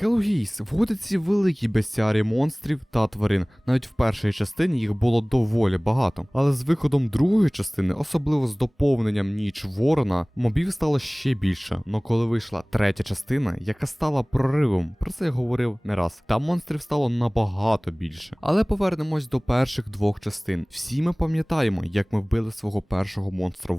Хелогейс, в готиці великі бестіарі монстрів та тварин. Навіть в першій частині їх було доволі багато. Але з виходом другої частини, особливо з доповненням Ніч Ворона, мобів стало ще більше. Но коли вийшла третя частина, яка стала проривом, про це я говорив не раз. Там монстрів стало набагато більше. Але повернемось до перших двох частин. Всі ми пам'ятаємо, як ми вбили свого першого монстра в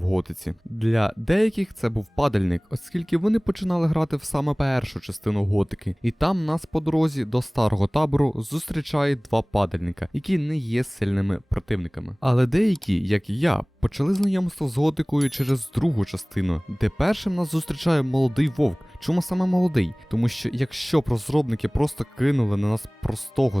готиці. Для деяких це був падальник, оскільки вони починали грати в саме першу частину готики, і там нас по дорозі до старого табору зустрічають два падальника, які не є сильними противниками. Але деякі, як і я, почали знайомство з готикою через другу частину, де першим нас зустрічає молодий вовк. Чому саме молодий? Тому що якщо б розробники просто кинули на нас простого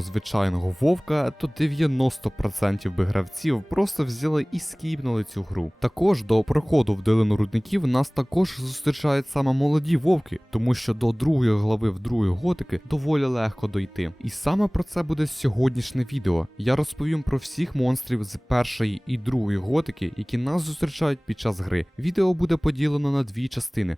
звичайного вовка, то 90% би гравців просто взяли і скіпнули цю гру. Також до проходу в долину рудників нас також зустрічають саме молоді вовки, тому що до другої глави в другої готики доволі легко дойти. І саме про це буде сьогоднішнє відео. Я розповім про всіх монстрів з першої і другої готики, які нас зустрічають під час гри. Відео буде поділено на дві частини.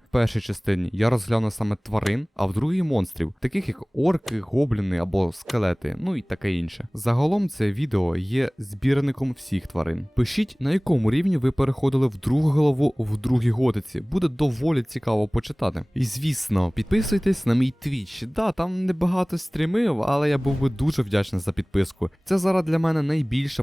В першій частині я розгляну саме тварин, а в другій монстрів, таких як орки, гобліни або скелети, ну і таке інше. Загалом це відео є збірником всіх тварин. Пишіть, на якому рівні ви переходили в другу голову в другій готиці. Буде доволі цікаво почитати. І звісно, підписуйтесь на мій твіч. Да, там небагато стрімів, але я був би дуже вдячний за підписку. Це зараз для мене найбільша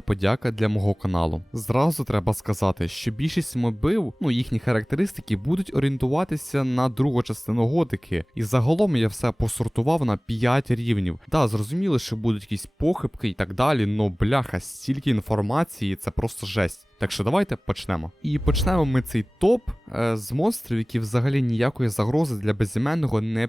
подяка для мого каналу. Зразу треба сказати, що більшість мобів, ну їхні характеристики, будуть орієнтуватися на другу частину готики. І загалом я все посортував на 5 рівнів. Да, зрозуміло, що будуть якісь похибки і так далі, но бляха, стільки інформації, це просто жесть. Так що давайте почнемо. І почнемо ми цей топ е, з монстрів, які взагалі ніякої загрози для безіменного не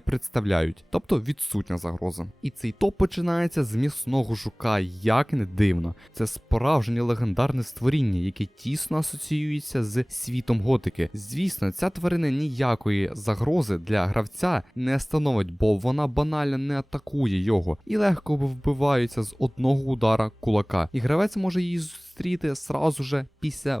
представляють, тобто відсутня загроза. І цей топ починається з міцного жука, як не дивно. Це справжнє легендарне створіння, яке тісно асоціюється з світом готики. Звісно, ця тварина ніякої загрози для гравця не становить, бо вона банально не атакує його і легко вбивається з одного удара кулака. І гравець може її зустріти сразу же після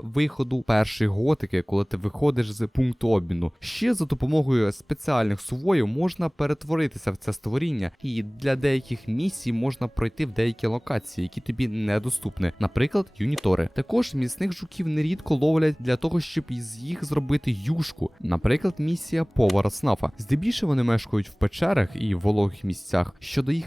виходу першої готики, коли ти виходиш з пункту обміну. Ще за допомогою спеціальних сувоїв можна перетворитися в це створіння, і для деяких місій можна пройти в деякі локації, які тобі недоступні, наприклад, юнітори. Також міцних жуків нерідко ловлять для того, щоб із їх зробити юшку, наприклад, місія повара снафа. Здебільшого вони мешкають в печерах і вологих місцях. Щодо їх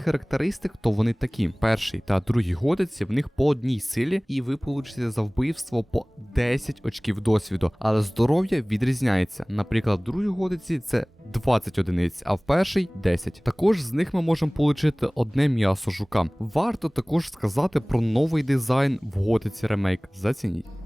характеристик, то вони такі: перший та другий годиці в них по одній силі, і ви получите за вбивство по 10 очків досвіду, але здоров'я відрізняється. Наприклад, в другій годиці це 20 одиниць, а в першій 10. Також з них ми можемо отримати одне м'ясо жука. Варто також сказати про новий дизайн в готиці ремейк. Зацініть.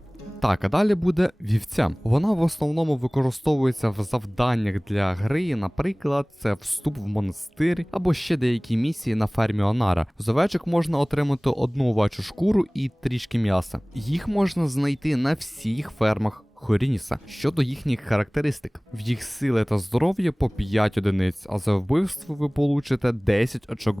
Так, а далі буде вівця. Вона в основному використовується в завданнях для гри, наприклад, це вступ в монастир або ще деякі місії на фермі Онара. З овечок можна отримати одну овечу шкуру і трішки м'яса. Їх можна знайти на всіх фермах. Хорініса щодо їхніх характеристик. В їх сили та здоров'я по 5 одиниць, а за вбивство ви получите 10 очок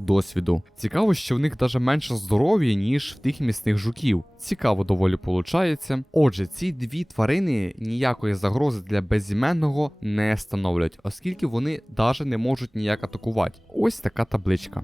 досвіду. Цікаво, що в них даже менше здоров'я, ніж в тих місних жуків. Цікаво доволі получається. Отже, ці дві тварини ніякої загрози для безіменного не становлять, оскільки вони даже не можуть ніяк атакувати. Ось така табличка.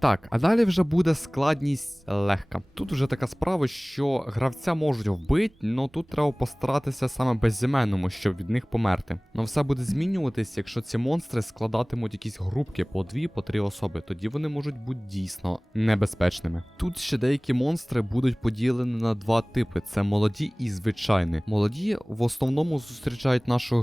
Так, а далі вже буде складність легка. Тут вже така справа, що гравця можуть вбити, але тут треба постаратися саме безіменному, щоб від них померти. Но все буде змінюватись, якщо ці монстри складатимуть якісь групки по дві, по три особи, тоді вони можуть бути дійсно небезпечними. Тут ще деякі монстри будуть поділені на два типи: це молоді і звичайні. Молоді в основному зустрічають нашого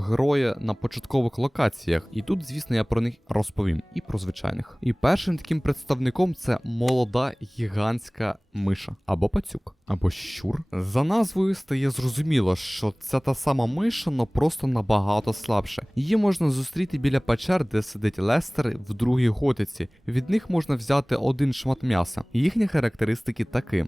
героя на початкових локаціях, і тут, звісно, я про них розповім, і про звичайних. І першим таким представником це молода гігантська миша або пацюк, або щур. За назвою стає зрозуміло, що це та сама миша, но просто набагато слабше. Її можна зустріти біля печер, де сидить Лестер в другій готиці. Від них можна взяти один шмат м'яса. Їхні характеристики такі: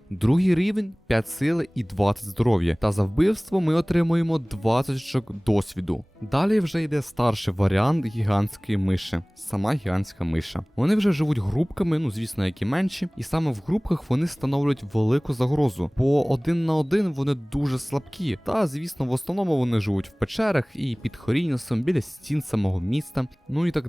другий рівень 5 сили і 20 здоров'я. Та за вбивство ми отримуємо 20 очок досвіду. Далі вже йде старший варіант гігантської миші, сама гігантська миша. Вони вже живуть групками, ну звісно, які менші, і саме в групках вони становлять велику загрозу, бо один на один вони дуже слабкі. Та звісно, в основному вони живуть в печерах і під хорінісом, біля стін самого міста, ну і так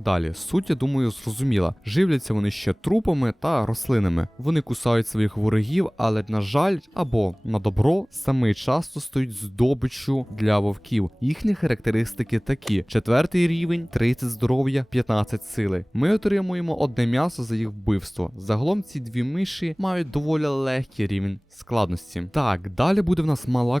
далі. Суть, я думаю, зрозуміла. Живляться вони ще трупами та рослинами. Вони кусають своїх ворогів, але на жаль, або на добро, саме часто стають здобиччю для вовків. Їхні характеристики такі: четвертий рівень, 30 здоров'я, 15 сили. Ми отримуємо одне м'ясо за їх вбивство. Загалом ці дві миші мають доволі легкий рівень складності. Так, далі буде в нас мала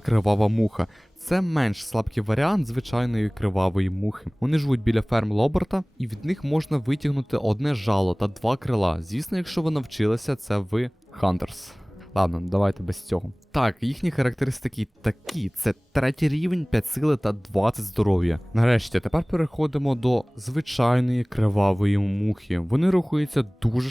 кривава муха. Це менш слабкий варіант звичайної кривавої мухи. Вони живуть біля ферм Лоберта, і від них можна витягнути одне жало та два крила. Звісно, якщо ви навчилися це в Хантерс. Ладно, давайте без цього. Так, їхні характеристики такі: це третій рівень, 5 сили та 20 здоров'я. Нарешті, тепер переходимо до звичайної кривавої мухи. Вони рухаються дуже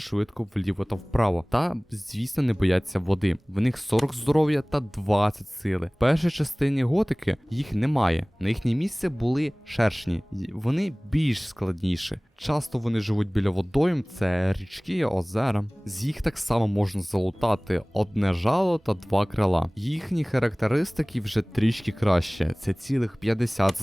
швидко вліво та вправо, та, звісно, не бояться води. В них 40 здоров'я та 20 сили. В першій частині готики їх немає. На їхнє місце були шершні, вони більш складніші. Часто вони живуть біля водойм, це річки, озера. З їх так само можна залутати одне жало та два крила. Їхні характеристики вже трішки краще: це цілих 50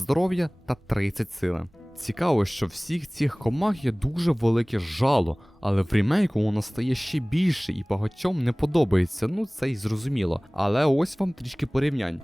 здоров'я та 30 сили. Цікаво, що всіх цих комах є дуже велике жало, але в ремейку воно стає ще більше і багатьом не подобається. Ну це й зрозуміло. Але ось вам трішки порівнянь.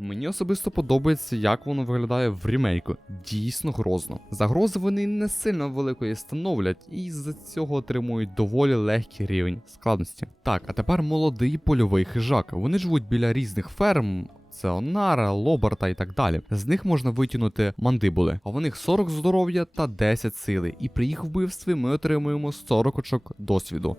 Мені особисто подобається, як воно виглядає в ремейку. Дійсно грозно. Загрози вони не сильно великої становлять, і з-за цього отримують доволі легкий рівень складності. Так, а тепер молодий польовий хижак. Вони живуть біля різних ферм. Це Онара, Лобарта і так далі. З них можна витягнути мандибули, а в них 40 здоров'я та 10 сили. І при їх вбивстві ми отримуємо 40 очок досвіду.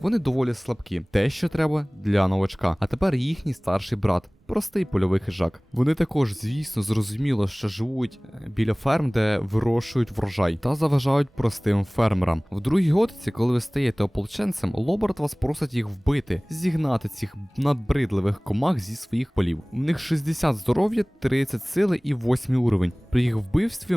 Вони доволі слабкі, те, що треба для новачка. А тепер їхній старший брат. Простий польовий хижак. Вони також, звісно, зрозуміло, що живуть е, біля ферм, де вирощують врожай, та заважають простим фермерам. В другій готиці, коли ви стаєте ополченцем, Лобард вас просить їх вбити, зігнати цих надбридливих комах зі своїх полів. У них 60 здоров'я, 30 сили і 8 уровень. При їх вбивстві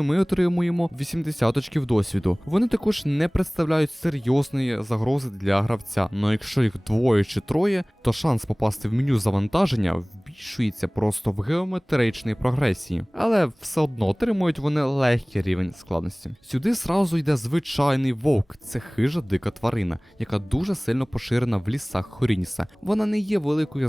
ми отримуємо 80 очків досвіду. Вони також не представляють серйозної загрози для гравця. але якщо їх двоє чи троє, то шанс попасти в меню завантаження збільшується просто в геометричній прогресії, але все одно отримують вони легкий рівень складності. Сюди зразу йде звичайний вовк, це хижа дика тварина, яка дуже сильно поширена в лісах Хорініса. Вона не є великою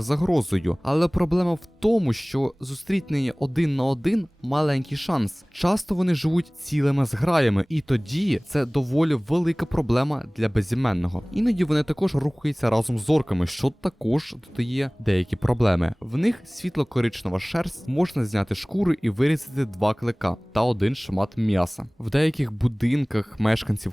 загрозою, але проблема в тому, що зустрітнення один на один маленький шанс. Часто вони живуть цілими зграями, і тоді це доволі велика проблема для безіменного. Іноді вони також рухаються разом з орками, що також додає деякі проблеми. В них світло-коричнева шерсть, можна зняти шкуру і вирізати два клика та один шмат м'яса. В деяких будинках мешканців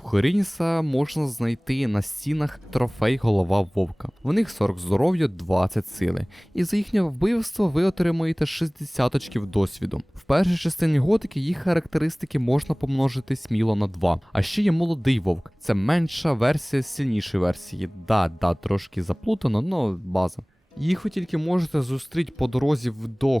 Хорініса можна знайти на стінах трофей голова вовка. В них 40 здоров'я, 20 сили. І за їхнє вбивство ви отримуєте 60 очків досвіду. В першій частині готики їх характеристики можна помножити сміло на 2. А ще є молодий вовк. Це менша версія сильнішої версії. Да, да, трошки заплутано, но база. Їх ви тільки можете зустріти по дорозі до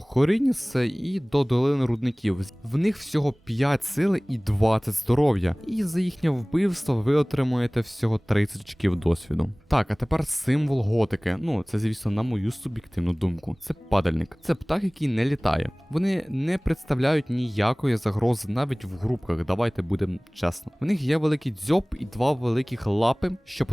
Хорініса і до долини рудників. В них всього 5 сили і 20 здоров'я. І за їхнє вбивство ви отримуєте всього 30 очків досвіду. Так, а тепер символ готики. Ну, це, звісно, на мою суб'єктивну думку. Це падальник. Це птах, який не літає. Вони не представляють ніякої загрози навіть в групках. Давайте будемо чесно. В них є великий дзьоб і два великих лапи, щоб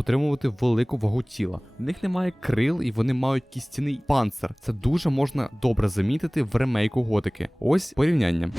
отримувати велику вагу тіла. В них немає крил і вони мають кістяний панцир. Це дуже можна добре замітити в ремейку готики. Ось порівняння.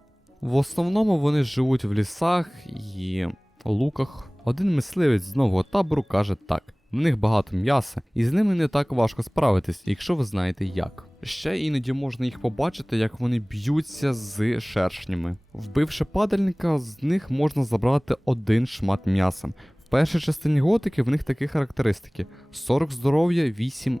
В основному вони живуть в лісах і луках. Один мисливець з нового табору каже так: в них багато м'яса, і з ними не так важко справитись, якщо ви знаєте як. Ще іноді можна їх побачити, як вони б'ються з шершнями. Вбивши падальника, з них можна забрати один шмат м'яса. Першій частині готики в них такі характеристики: 40 здоров'я, 8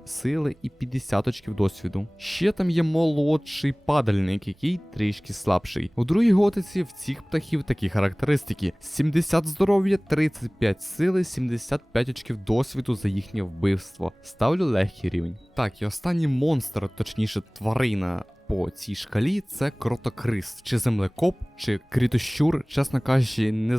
сили і 50 очків досвіду. Ще там є молодший падальник, який трішки слабший. У другій готиці в цих птахів такі характеристики: 70 здоров'я, 35 сили, 75 очків досвіду за їхнє вбивство. Ставлю легкий рівень. Так, і останній монстр, точніше, тварина. По цій шкалі це кротокрис, чи землекоп, чи крітощур. Чесно кажучи, не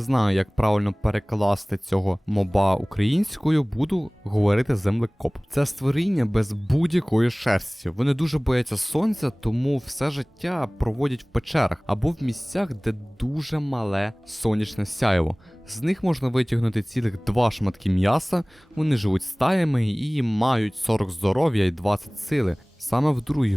знаю, як правильно перекласти цього моба українською. Буду говорити землекоп. Це створіння без будь-якої шерсті. Вони дуже бояться сонця, тому все життя проводять в печерах або в місцях, де дуже мале сонячне сяйво. З них можна витягнути цілих два шматки м'яса, вони живуть стаями і мають 40 здоров'я і 20 сили. Саме в другій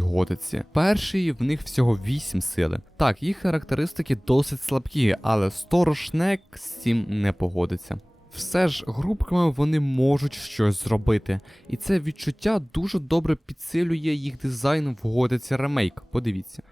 готиці. Першій в них всього 8 сили. Так, їх характеристики досить слабкі, але сторожнек з цим не погодиться. Все ж групками вони можуть щось зробити, і це відчуття дуже добре підсилює їх дизайн в готиці ремейк. Подивіться.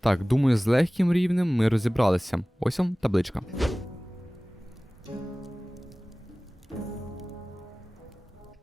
Так, думаю, з легким рівнем ми розібралися. Ось вам табличка.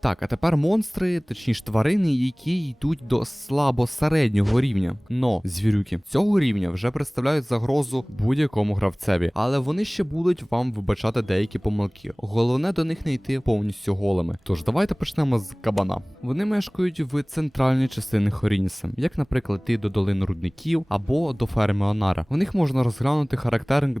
Так, а тепер монстри, точніше тварини, які йдуть до слабо середнього рівня. Но звірюки цього рівня вже представляють загрозу будь-якому гравцеві, але вони ще будуть вам вибачати деякі помилки. Головне до них не йти повністю голими. Тож давайте почнемо з кабана. Вони мешкають в центральній частині Хорініса, як, наприклад, йти до долин рудників або до ферми Онара. В них можна розглянути характерник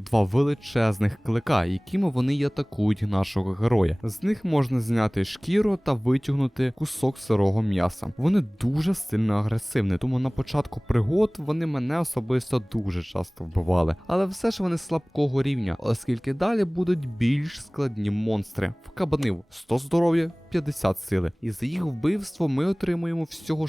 два величезних клика, якими вони й атакують нашого героя. З них можна зняти шкіру та витягнути кусок сирого м'яса. Вони дуже сильно агресивні, тому на початку пригод вони мене особисто дуже часто вбивали. Але все ж вони слабкого рівня, оскільки далі будуть більш складні монстри. В кабанив 100 здоров'я, 50 сили. І за їх вбивство ми отримуємо всього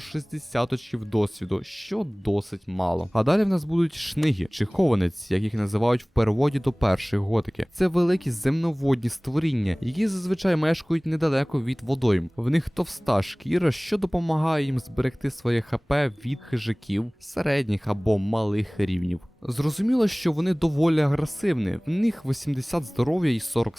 60 очків досвіду, що досить мало. А далі в нас будуть шниги чи хованець, як їх називають в переводі до першої готики. Це великі земноводні створіння, які зазвичай мешкають недалеко від водойм. В них товста шкіра, що допомагає їм зберегти своє ХП від хижаків середніх або малих рівнів. Зрозуміло, що вони доволі агресивні. В них 80 здоров'я і 40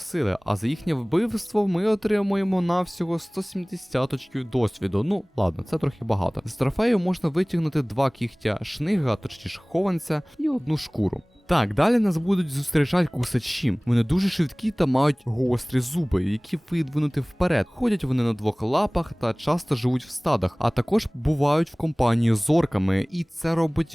сили, а за їхнє вбивство ми отримуємо навсього 170 очків досвіду. Ну, ладно, це трохи багато. З трофею можна витягнути два кігтя шнига, точніше хованця, і одну шкуру. Так, далі нас будуть зустрічати кусачі. Вони дуже швидкі та мають гострі зуби, які видвинути вперед. Ходять вони на двох лапах та часто живуть в стадах, а також бувають в компанії з орками, і це робить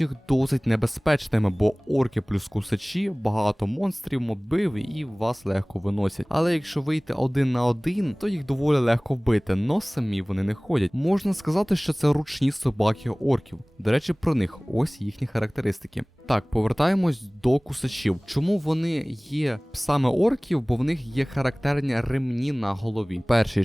їх досить небезпечними, бо орки плюс кусачі, багато монстрів, мобів і вас легко виносять. Але якщо вийти один на один, то їх доволі легко вбити, но самі вони не ходять. Можна сказати, що це ручні собаки орків. До речі, про них ось їхні характеристики. Так, повертаємось до кусачів. Чому вони є псами орків? Бо в них є характерні ремні на голові. В першій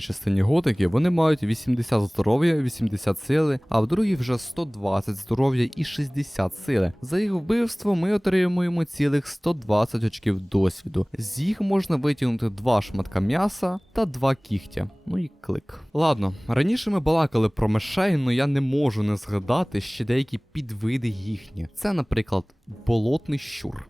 частині готики вони мають 80 здоров'я, 80 сили, а в другій вже 120 здоров'я і 60 сили. За їх вбивство ми отримуємо цілих 120 очків досвіду. З їх можна витягнути два шматка м'яса та два кігтя. Ну і клик. Ладно, раніше ми балакали про мишей, але я не можу не згадати ще деякі підвиди їхні. Це, наприклад, болотний щур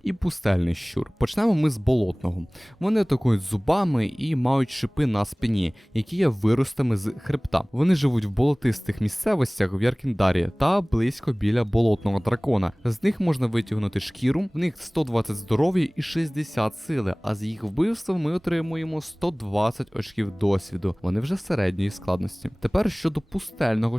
і пустельний щур. Почнемо ми з болотного. Вони атакують зубами і мають шипи на спині, які є виростами з хребта. Вони живуть в болотистих місцевостях в Яркіндарі та близько біля болотного дракона. З них можна витягнути шкіру, в них 120 здоров'я і 60 сили, а з їх вбивства ми отримуємо 120 очків досвіду. Вони вже середньої складності. Тепер щодо пустельного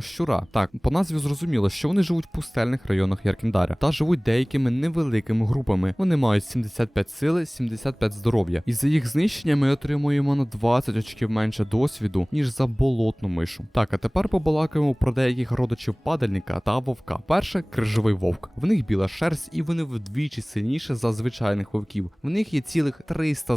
щура. Так, по назві зрозуміло, що вони живуть в пустельних районах Яркіндаря та живуть деякими невеликими групами. Вони мають 75 сили, 75 здоров'я. І за їх знищення ми отримуємо на 20 очків менше досвіду, ніж за болотну мишу. Так, а тепер побалакаємо про деяких родичів падальника та вовка. Перше крижовий вовк. В них біла шерсть, і вони вдвічі сильніше за звичайних вовків. В них є цілих 300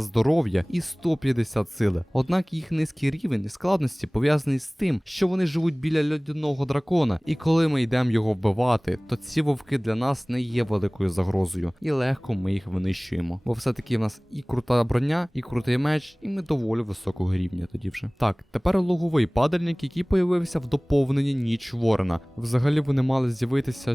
здоров'я і 150 сили. Однак їх низький рівень рівень складності пов'язаний з тим, що вони живуть біля льодяного дракона, і коли ми йдемо його вбивати, то ці вовки для нас не є великою загрозою, і легко ми їх винищуємо. Бо все-таки в нас і крута броня, і крутий меч, і ми доволі високого рівня тоді вже. Так, тепер луговий падальник, який появився в доповненні Ніч Ворона. Взагалі вони мали з'явитися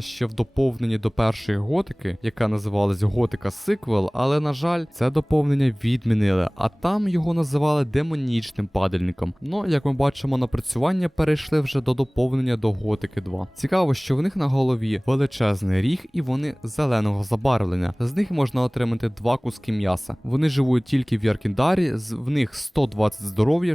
ще в доповненні до першої готики, яка називалась Готика Сиквел, але на жаль, це доповнення відмінили, а там його називали демонічним падальником. Ну, як ми бачимо, напрацювання перейшли вже до доповнення до Готики 2. Цікаво, що в них на голові величезний ріг і вони зеленого забарвлення. З них можна отримати два куски м'яса. Вони живуть тільки в Яркіндарі, в них 120 здоров'я,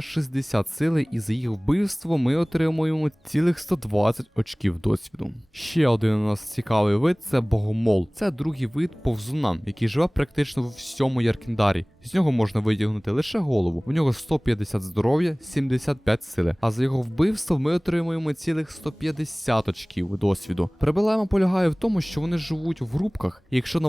60 сили, і за їх вбивство ми отримуємо цілих 120 очків досвіду. Ще один у нас цікавий вид це богомол. Це другий вид повзуна, який живе практично в всьому Яркіндарі. З нього можна витягнути лише голову. В нього 150 здоров'я, 75 сили. А за його вбивство ми отримуємо цілих 150 очків досвіду. Проблема полягає в тому, що вони живуть в групках, і якщо на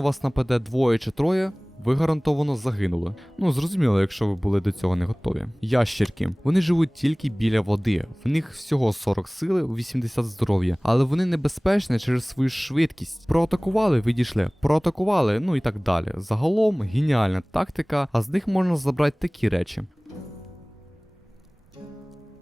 вас нападе двоє чи троє. Ви гарантовано загинули. Ну зрозуміло, якщо ви були до цього не готові. Ящерки. Вони живуть тільки біля води. В них всього 40 сили, 80 здоров'я, але вони небезпечні через свою швидкість. Проатакували, відійшли, проатакували, ну і так далі. Загалом геніальна тактика, а з них можна забрати такі речі.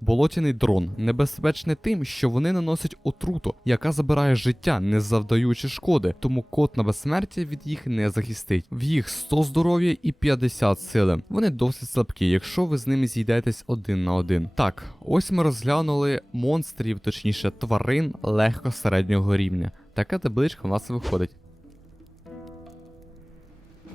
Болотяний дрон небезпечний тим, що вони наносять отруту, яка забирає життя, не завдаючи шкоди, тому код на безсмертя від їх не захистить. В їх 100 здоров'я і 50 сили. Вони досить слабкі, якщо ви з ними зійдетесь один на один. Так, ось ми розглянули монстрів, точніше тварин легко середнього рівня. Така табличка в нас виходить.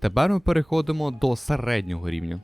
Тепер ми переходимо до середнього рівня.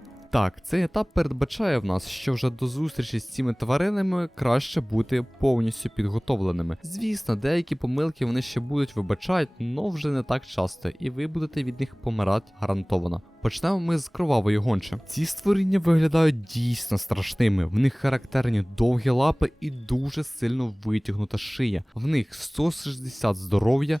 Так, цей етап передбачає в нас, що вже до зустрічі з цими тваринами краще бути повністю підготовленими. Звісно, деякі помилки вони ще будуть вибачати, але вже не так часто, і ви будете від них помирати гарантовано. Почнемо ми з кровавої гонче. Ці створіння виглядають дійсно страшними. В них характерні довгі лапи і дуже сильно витягнута шия. В них 160 здоров'я,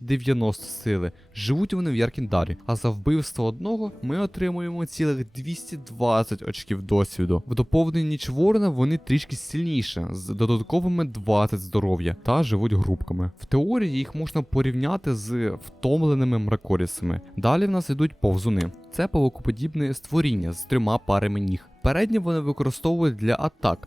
90 сили. Живуть вони в Яркіндарі, а за вбивство одного ми отримуємо цілих 220 очків досвіду. В доповненні ніч вони трішки сильніше, з додатковими 20 здоров'я та живуть групками. В теорії їх можна порівняти з втомленими мракорісами. Далі в нас йдуть повзуни. Це павукоподібне створіння з трьома парами ніг. Передні вони використовують для атак,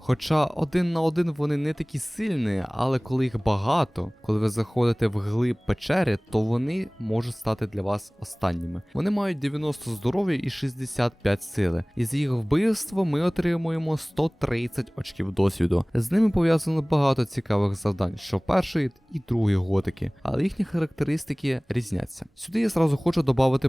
хоча один на один вони не такі сильні, але коли їх багато, коли ви заходите в глиб печери, то вони можуть стати для вас останніми. Вони мають 90 здоров'я і 65 сили. І з їх вбивства ми отримуємо 130 очків досвіду. З ними пов'язано багато цікавих завдань, що першої і другої готики, але їхні характеристики різняться. Сюди я зразу хочу додати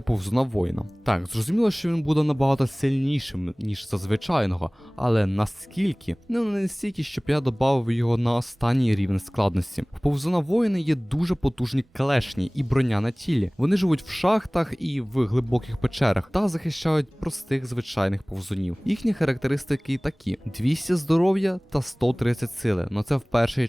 повзуна воїна. Так, зрозуміло, що він буде набагато сильнішим, ніж зазвичай звичайного, але наскільки? Ну не настільки, щоб я додав його на останній рівень складності. В повзуна воїни є дуже потужні клешні і броня на тілі. Вони живуть в шахтах і в глибоких печерах та захищають простих звичайних повзунів. Їхні характеристики такі: 200 здоров'я та 130 сили. Ну це в першій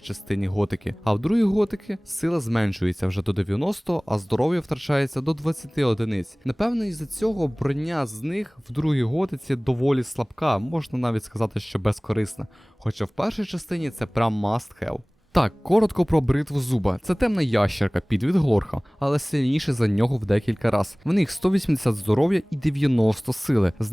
частині готики. А в другій готики сила зменшується вже до 90, а здоров'я втрачається до 20 одиниць. Напевно, із-за цього броня з них в другій готиці доволі слабка, можна навіть сказати, що безкорисна. Хоча в першій частині це прям must have. Так, коротко про бритву зуба. Це темна ящерка, підвід Глорха, але сильніше за нього в декілька раз. В них 180 здоров'я і 90 сили. З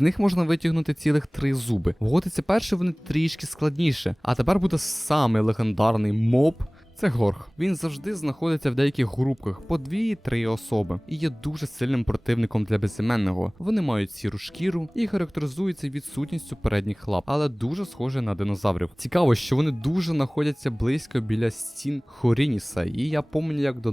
них можна витягнути цілих 3 зуби. В готиці перші вони трішки складніше. А тепер буде самий легендарний моб. Це Горх. Він завжди знаходиться в деяких групках по 2-3 особи і є дуже сильним противником для безіменного. Вони мають сіру шкіру і характеризуються відсутністю передніх лап, але дуже схожі на динозаврів. Цікаво, що вони дуже знаходяться близько біля стін Хорініса, і я пам'ятаю, як до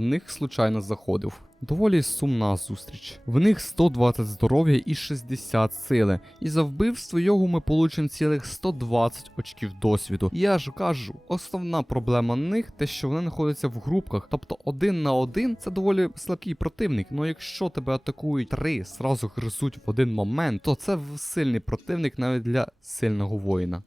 них случайно заходив. Доволі сумна зустріч. В них 120 здоров'я і 60 сили. І за вбивство його ми получимо цілих 120 очків досвіду. І я ж кажу, основна проблема них те, що вони знаходяться в групках. Тобто один на один це доволі слабкий противник. Ну якщо тебе атакують три, зразу гризуть в один момент, то це сильний противник навіть для сильного воїна.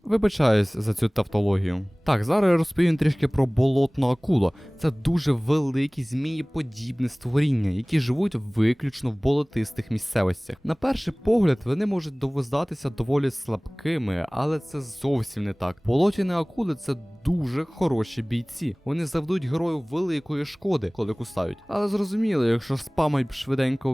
Вибачаюсь за цю тавтологію. Так, зараз я розповім трішки про болотну акулу. Це дуже великі змієподібне створіння, які живуть виключно в болотистих місцевостях. На перший погляд вони можуть довоздатися доволі слабкими, але це зовсім не так. Болотяні акули це дуже хороші бійці. Вони завдуть герою великої шкоди, коли кусають. Але зрозуміло, якщо спамать швиденько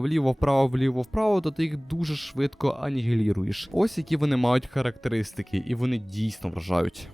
вліво, вправо, вліво, вправо, то ти їх дуже швидко анігіліруєш. Ось які вони мають характеристики, і вони дійсно вражають.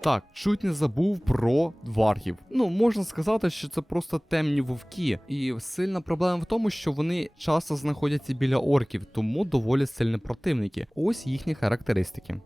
Так, чуть не забув про варгів. Ну, можна сказати, що це просто темні вовки. І сильна проблема в тому, що вони часто знаходяться біля орків, тому доволі сильні противники. Ось їхні характеристики.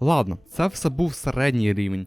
Ладно, це все був середній рівень.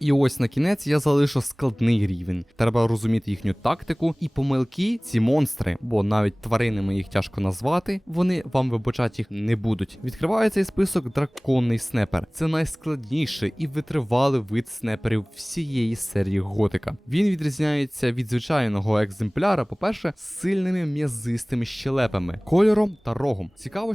І ось на кінець я залишу складний рівень. Треба розуміти їхню тактику і помилки ці монстри, бо навіть тваринами їх тяжко назвати, вони вам вибачати їх не будуть. Відкриває цей список драконний снайпер. Це найскладніший і витривалий вид снайперів всієї серії готика. Він відрізняється від звичайного екземпляра, по-перше, сильними м'язистими щелепами, кольором та рогом. Цікаво,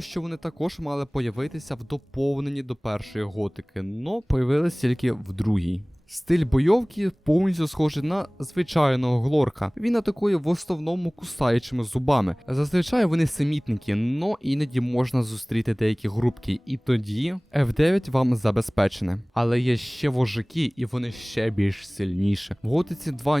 що вони також мали появитися в доповненні до першої готики, но появилися тільки в другій. Стиль бойовки повністю схожий на звичайного глорка. Він атакує в основному кусаючими зубами. Зазвичай вони самітники, но іноді можна зустріти деякі групки, і тоді F9 вам забезпечене. Але є ще вожаки, і вони ще більш сильніші. В готиці 2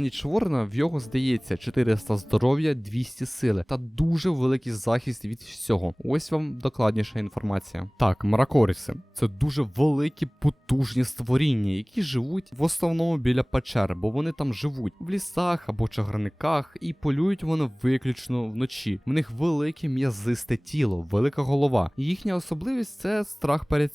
нічворна в його здається 400 здоров'я, 200 сили та дуже великий захист від всього. Ось вам докладніша інформація. Так, Маракоріси це дуже великі потужні створіння, які живуть в основному біля печер, бо вони там живуть в лісах або чагарниках, і полюють вони виключно вночі. В них велике м'язисте тіло, велика голова. Їхня особливість це страх перед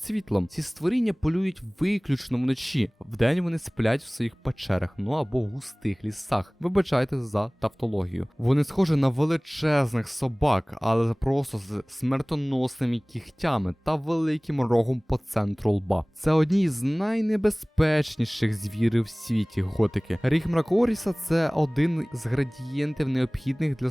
світлом. Ці створіння полюють виключно вночі. Вдень вони сплять в своїх печерах, ну або в густих лісах. Вибачайте за тавтологію. Вони схожі на величезних собак, але просто з смертоносними кігтями та великим рогом по центру лба. Це одні з найнебезпечніших звірів в світі готики. Ріг Мракоріса це один з градієнтів необхідних для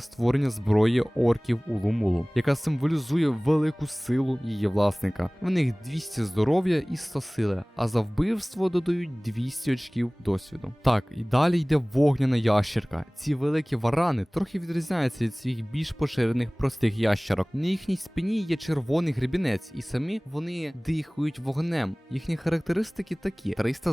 створення зброї орків Улумулу, яка символізує велику силу її власника. В них 200 здоров'я і 100 сили, а за вбивство додають 200 очків досвіду. Так, і далі йде вогняна ящерка. Ці великі варани трохи відрізняються від своїх більш поширених простих ящерок. На їхній спині є червоний гребінець, і самі вони дихають вогнем. Їхні характеристики такі: 300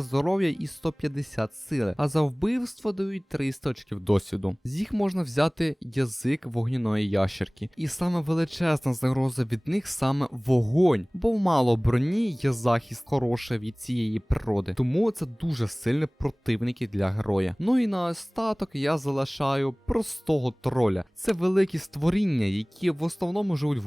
здоров'я і 150 сили, а за вбивство дають 300 очків досвіду. З їх можна взяти язик вогняної ящерки. І саме величезна загроза від них саме вогонь, бо в мало броні є захист хороший від цієї природи. Тому це дуже сильні противники для героя. Ну і на остаток я залишаю простого троля. Це великі створіння, які в основному живуть в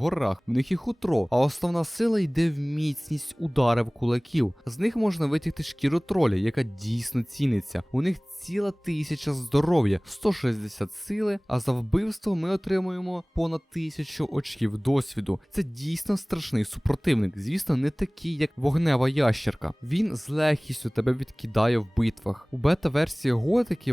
горах, в них і хутро, а основна сила йде в міцність ударів кулаків. З них можна витягти шкіру троля, яка дійсно ціниться. У них ціла тисяча здоров'я, 160 сили, а за вбивство ми отримуємо понад тисячу очків досвіду. Це дійсно страшний супротивник. Звісно, не такий, як вогнева ящерка. Він з легкістю тебе відкидає в битвах. У бета-версії готики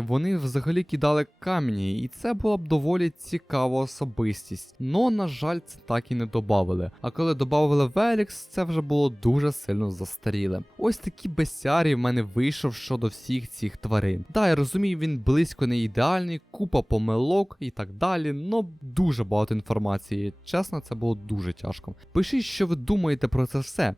вони взагалі кидали камені, і це була б доволі цікава особистість. Но, на жаль, це так і не додавали. А коли додавали Велікс, це вже було дуже сильно застаріле. Ось такі бесярі в мене вийшов щодо всіх цих тварин. Да, я розумію, він близько не ідеальний, купа помилок і так далі, но дуже багато інформації. Чесно, це було дуже тяжко. Пишіть, що ви думаєте про це все.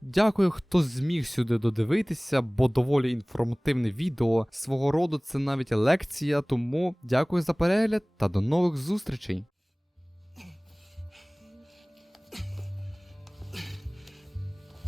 Дякую, хто зміг сюди додивитися, бо доволі інформативне відео. Свого роду це навіть лекція, тому дякую за перегляд та до нових зустрічей.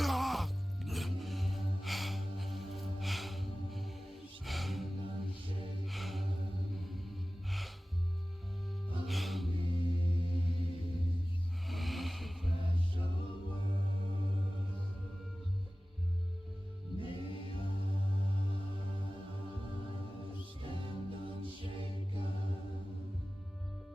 Ah!